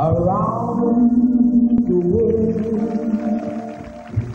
Around the world,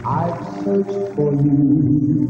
I've searched for you.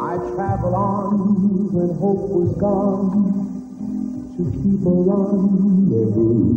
I traveled on when hope was gone to keep a rendezvous.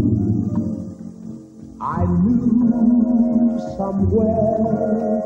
I knew somewhere,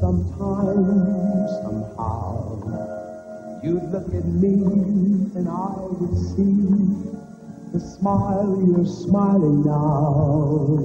sometime, somehow, you'd look at me and I would see the smile you're smiling now.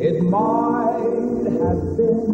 It might have been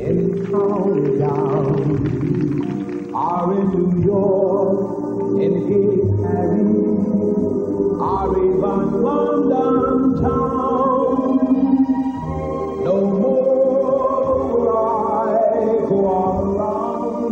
in county down, or in New York, in gay Paree, or even London town. No more I go around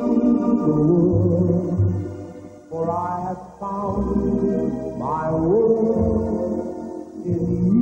the world, for I have found my world in you.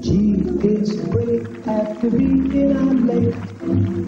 Gee, it's great after being out late,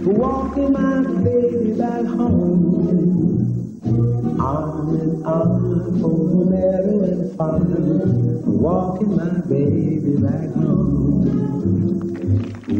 walking my baby back home. Arm in arm over Maryland farm, walking my baby back home.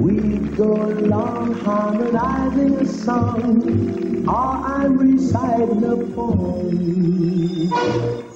We go along harmonizing a song, or I'm reciting a poem.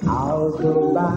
I'll go by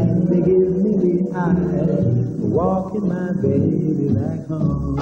and they give me the eye, walking my baby back home.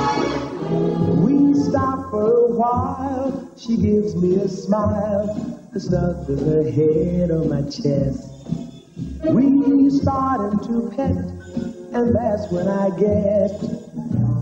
We stop for a while, she gives me a smile, snuggles her head on my chest. We starting to pet, and that's when I get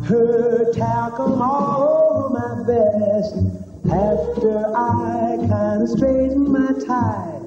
her talcum all over my vest. After I kind of straighten my tie,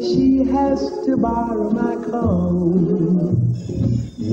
she has to borrow my comb.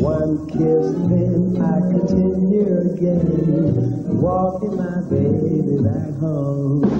One kiss, then I continue again, walking my baby back home.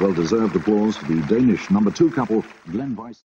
Well deserved applause for the Danish number two couple, Glenn Weiss.